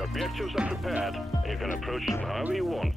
Your objectives are prepared, and you can approach them however you want.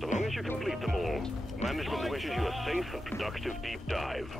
So long as you complete them all, management wishes you a safe and productive deep dive.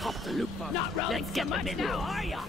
Pop the loop bomb. Not rolling so much now, are ya?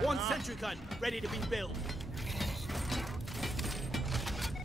One sentry gun ready to be built.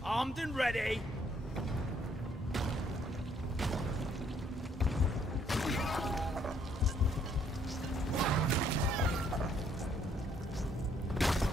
Armed and ready.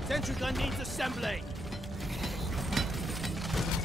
Sentry gun needs assembling.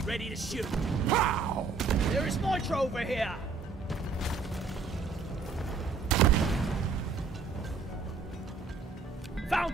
Ready to shoot. Pow! There is Nitra over here.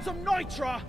Some nitra.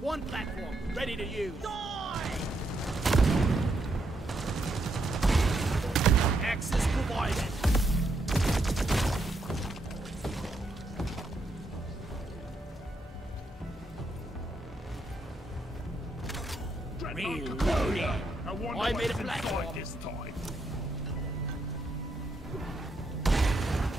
One platform ready to use.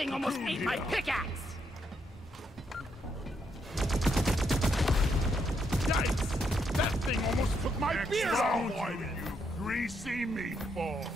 thing almost ate my pickaxe! Yikes! That thing almost took my Next beard off! you greasy meatball!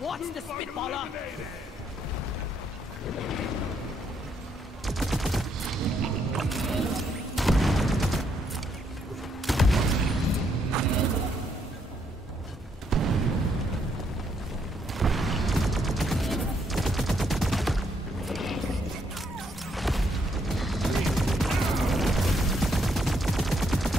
What's the spitballer?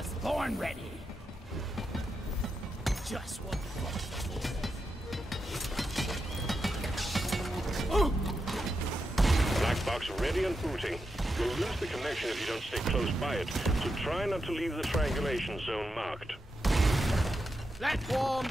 was born ready. Just what oh. Black box ready and booting. You'll lose the connection if you don't stay close by it, so try not to leave the triangulation zone marked. Platform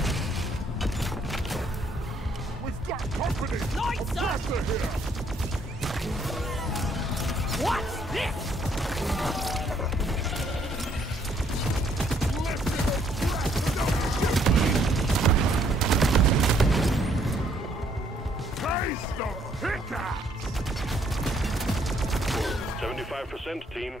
team.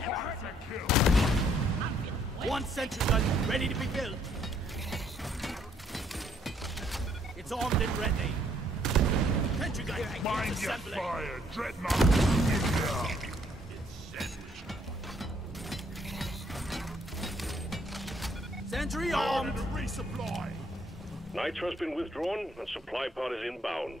Metro has been withdrawn and supply pod is inbound.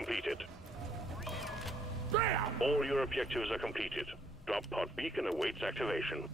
completed. Bam! All your objectives are completed. Drop pod beacon awaits activation.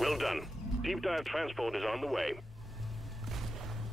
Well done. Deep dive transport is on the way.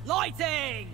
Lighting!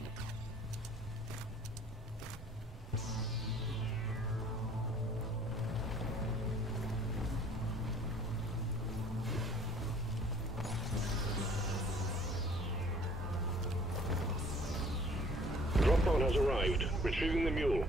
retrieving the mule.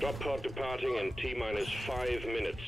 Drop pod departing in T-minus five minutes.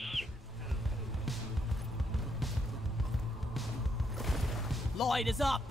Lloyd is up!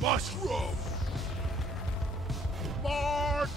Mushroom! Mark!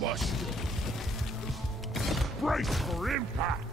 Mushroom! Brace for impact!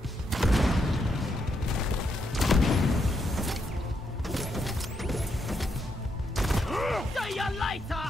See you later!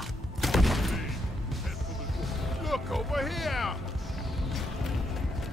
Look over here!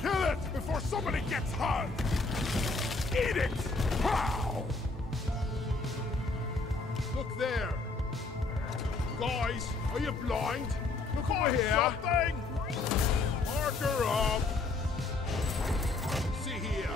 Kill it before somebody gets hurt! Eat it! Pow! Look there! Guys, are you blind? Look over here! Something! Marker up! See here!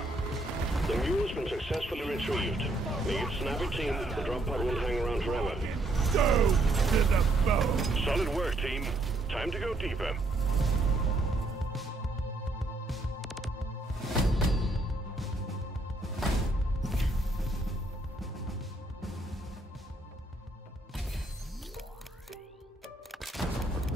The mule's been successfully retrieved. Lead snappy team. The drop pod won't hang around forever. Go to the bone! Solid work, team. Time to go deeper.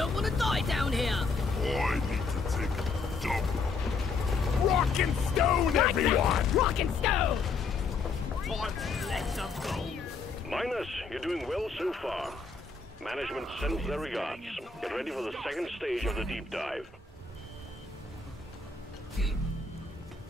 Don't want to die down here! I need to take a dump. Rock and stone, everyone! Rock and stone! Time to let some go. Minus, you're doing well so far. Management sends their regards. Get ready for the second stage of the deep dive.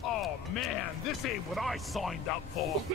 Oh man, this ain't what I signed up for.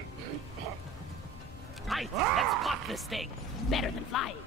Hey, let's pop this thing! Better than flying!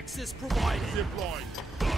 Access provided. Zip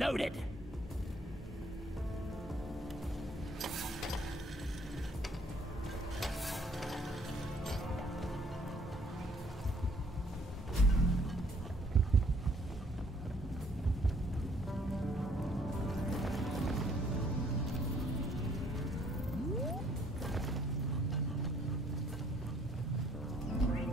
loaded!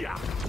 Booyah!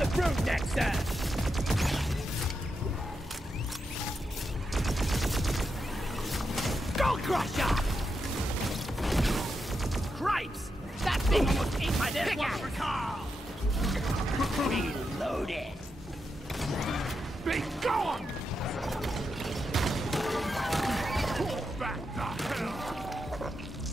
The brute, Nexus! Go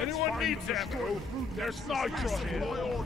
Anyone needs ammo? There's Nitra here.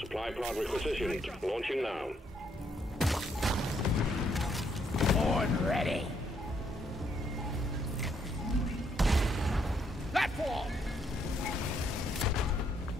Supply pod requisitioned. Launching now. Horn ready. Platform!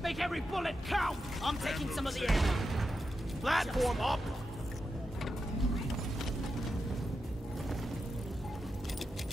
Make every bullet count! I'm taking some of the ammo. Platform up.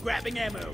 Grabbing ammo.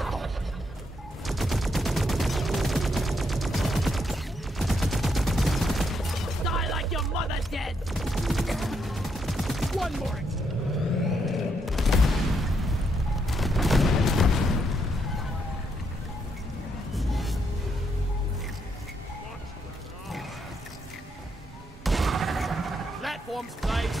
Platforms placed.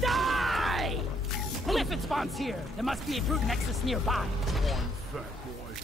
Die! Spawns here. There must be a brute nexus nearby. One fat boy.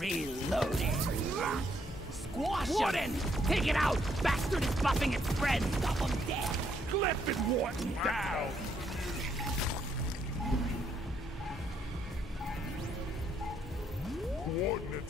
Reloading. Squash Warden! Take it out! Bastard is buffing its friend! Stop him dead! Clipping Wharton down.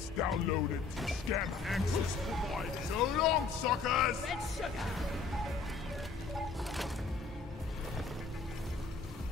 Coordinates downloaded to scan access provided. So long, suckers! Red sugar!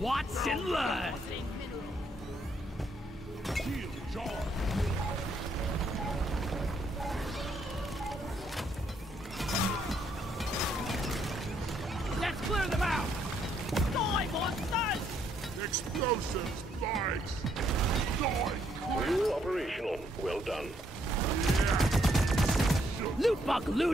Watch and learn! Shield charge.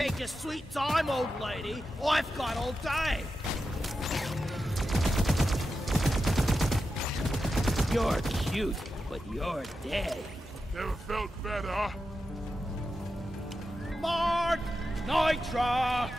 Take your sweet time, old lady. I've got all day. You're cute, but you're dead. Never felt better. Mark! Nitra!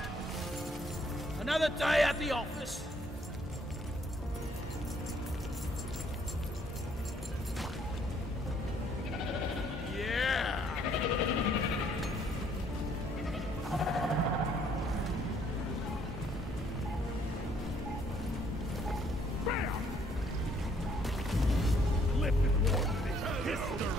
Another day at the office.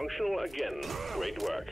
Functional again. Great work.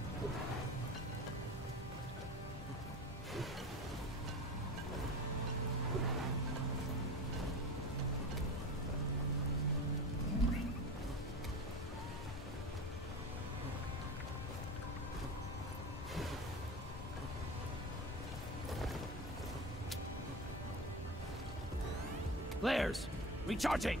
Flares, recharging!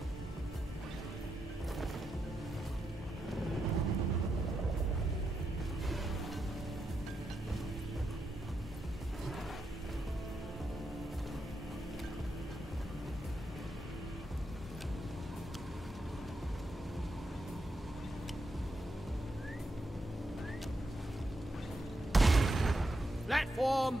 Platform.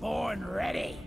Born ready.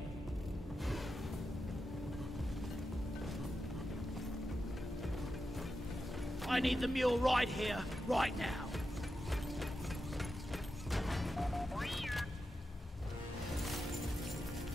I need the mule right here, right now.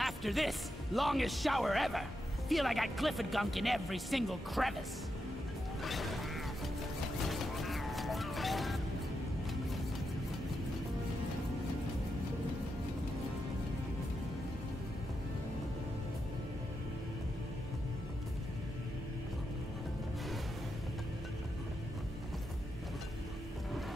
After this, longest shower ever. Feel like I got Glyphid gunk in every single crevice.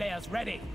Flares ready.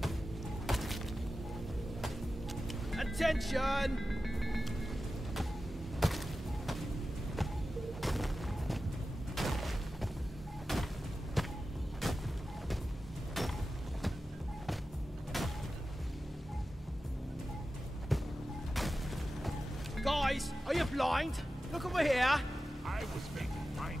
Are you blind? Look over here. I was making mining.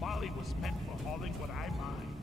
Molly was meant for hauling what I mine.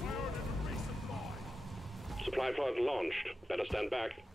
Where are the resupply? Supply pod launched. Better stand back.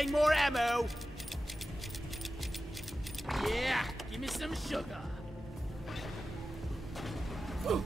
Getting more ammo. Yeah, give me some sugar. Well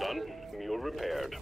done. Mule repaired.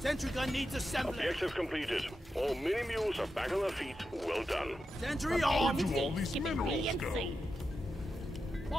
Sentry gun needs assembly. Objective completed. All mini mules are back on their feet. Well done. Sentry How on. do all these minerals go?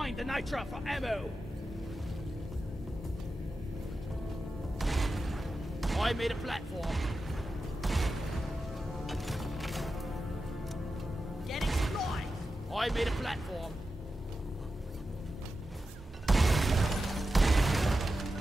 Find the nitra for ammo. I made a platform. Getting supplies. I made a platform.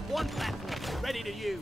One platform ready to use.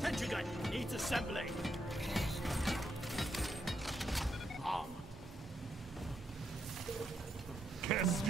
Sentry needs assembly.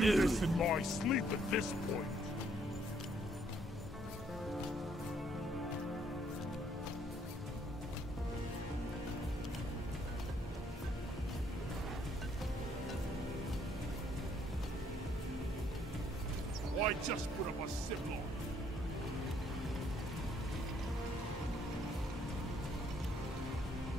This in my sleep at this point.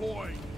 The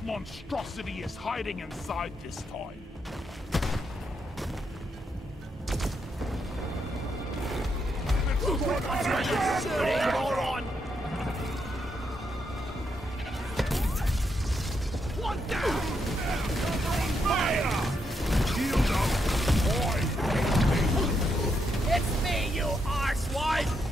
monstrosity is hiding inside this time?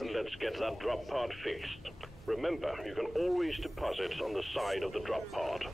And let's get that drop pod fixed. Remember, you can always deposit on the side of the drop pod.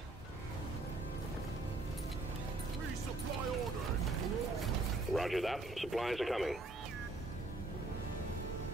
Resupply orders. Roger that. Supplies are coming.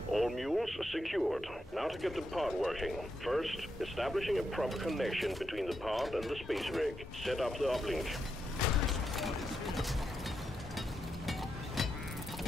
All mules secured. Now to get the pod working. First, establishing a proper connection between the pod and the space rig. Set up the uplink.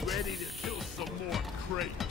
Ready to kill some more crates.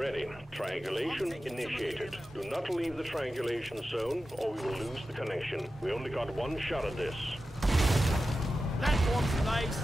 Ready. Triangulation initiated. Do not leave the triangulation zone or we will lose the connection. We only got one shot at this. Platform's nice.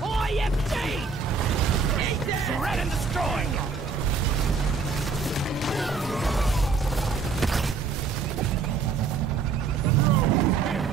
IFT! Shred and destroy!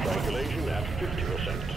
Triangulation at 50%.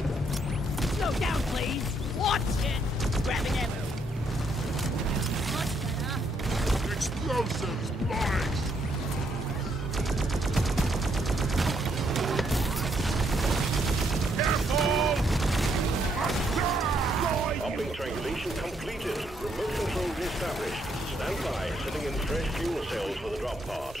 Fresh fuel cells for the drop pod.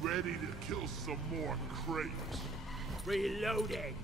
Ready to kill some more crates. Reloading.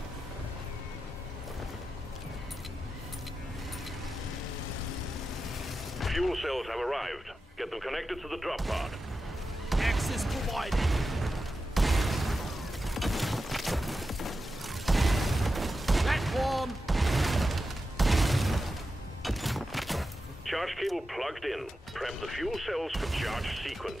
In. Prep the fuel cells for charge sequence.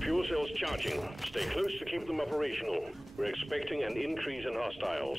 Fuel cells charging. Stay close to keep them operational. We're expecting an increase in hostiles.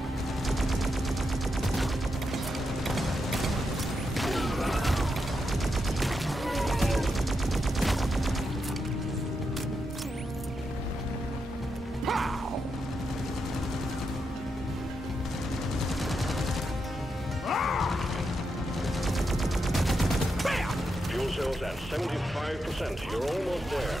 You're almost there.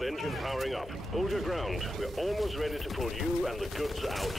Drop engine powering up. Hold your ground. We're almost ready to pull you and the goods out.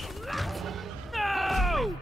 No!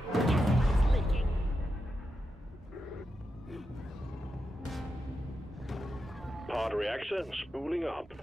Pod reactor spooling up.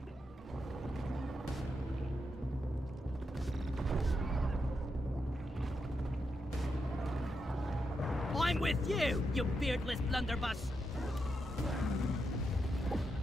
I'm with you, you beardless blunderbuss.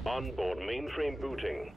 Onboard mainframe booting.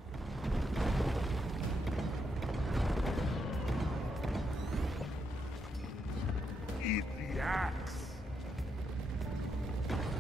Axe.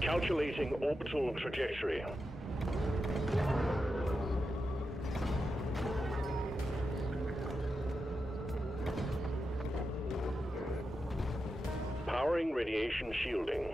Calculating orbital trajectory. Powering radiation shielding.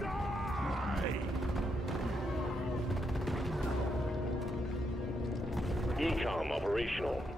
Die! ECOM operational.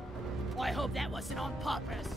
Oh, I hope that wasn't on purpose.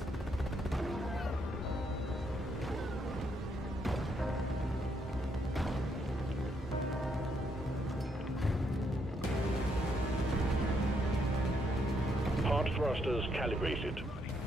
Pod thrusters calibrated.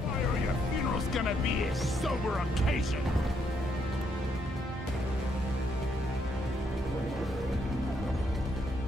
Why are your funerals gonna be a sober occasion?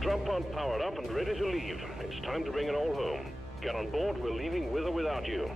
Drop pod powered up and ready to leave. It's time to bring it all home. Get on board, we're leaving with or without you.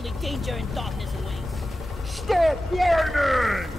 Only danger and darkness awaits. Stop whining!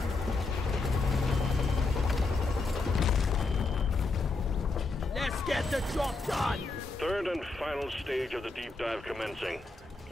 Let's get the job done. Third and final stage of the deep dive commencing.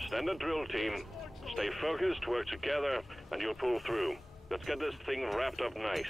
Standard drill team. Stay focused, work together, and you'll pull through. Let's get this thing wrapped up nice.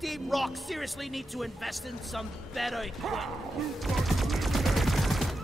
Deep Rock seriously need to invest in some better equipment.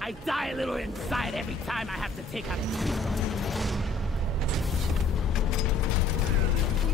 I die a little inside every time I have to take a...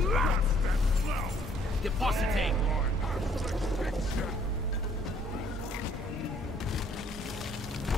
Blast and! Depositing!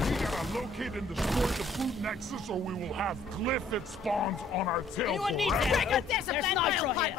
We gotta locate and destroy the brood nexus or we will have Glyphid spawns on our tail Anyone needs forever. a bigger discipline Nitra here.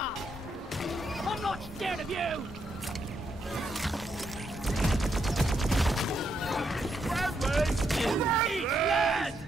I'm not scared of you! Bradley!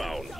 Inbound.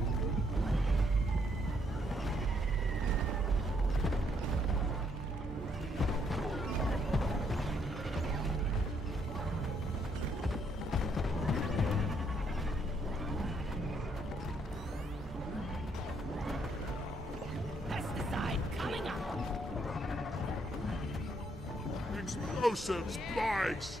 Joseph's place.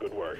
Good work.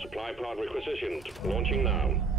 Supply pod requisitioned. Launching now.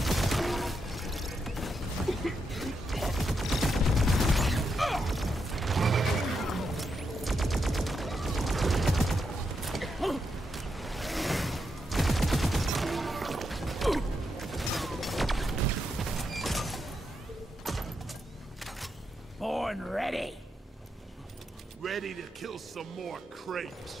some more crates.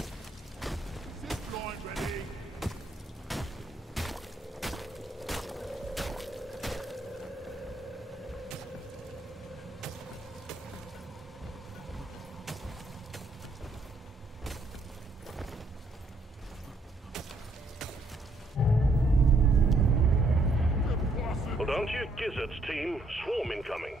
Gizzard's team, swarm incoming.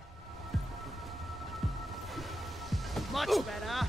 Much oh. better.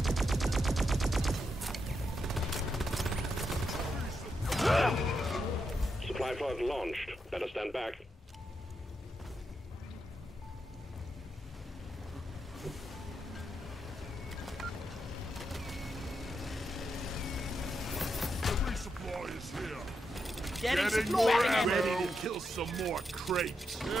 Here. Getting Getting supply. more ammo. ammo. to kill some more crates. Yeah,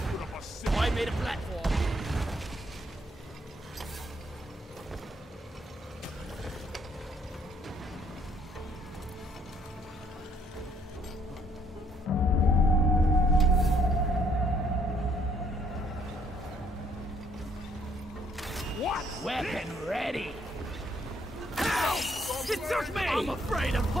afraid of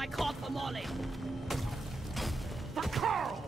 I called for Molly. For Carl!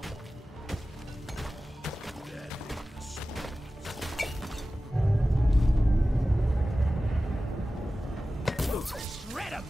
Shred him!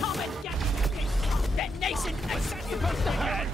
Come and get me! Detonation! That supposed to hurt?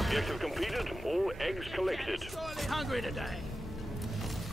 Objective completed. All eggs collected. Sorely hungry today.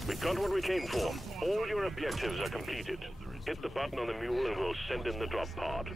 We got what we came for. All your objectives are completed. Hit the button on the mule and we'll send in the drop pod.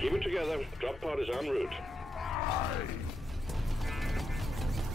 Keep it together. Drop pod is en route.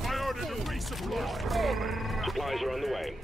I ordered a resupply. Supplies are on the way.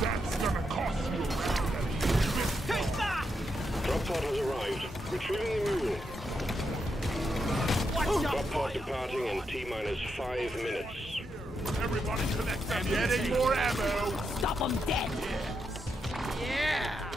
That's gonna cost you. Take that! Drop pod has arrived. Retrieving the mule. Watch Drop pod departing in T-minus five minutes. Everybody connect them. Getting more ammo. Stop them dead! Yes. Yeah!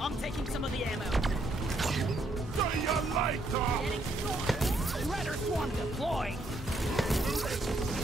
I'm taking some of the ammo. Do you like that? Getting short. Shredder swarm deployed!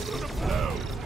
To the blue.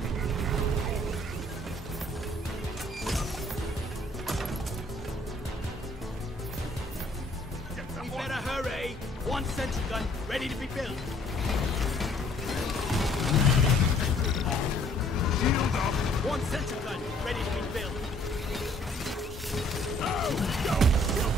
The We better hurry. One sentry gun ready to be built. One sentry gun ready to be built.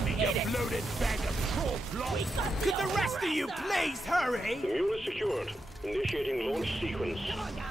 Eat it! Loaded bag of troll flies. Could the rest of you please hurry? The mule is secured. Initiating launch sequence.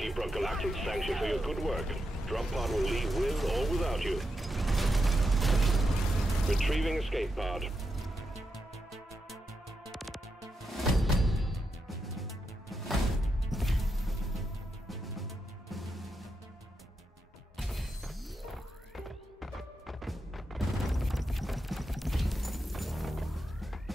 Ebro Galactic thanks you for your good work. Drop pod will leave with or without you. Retrieving escape pod.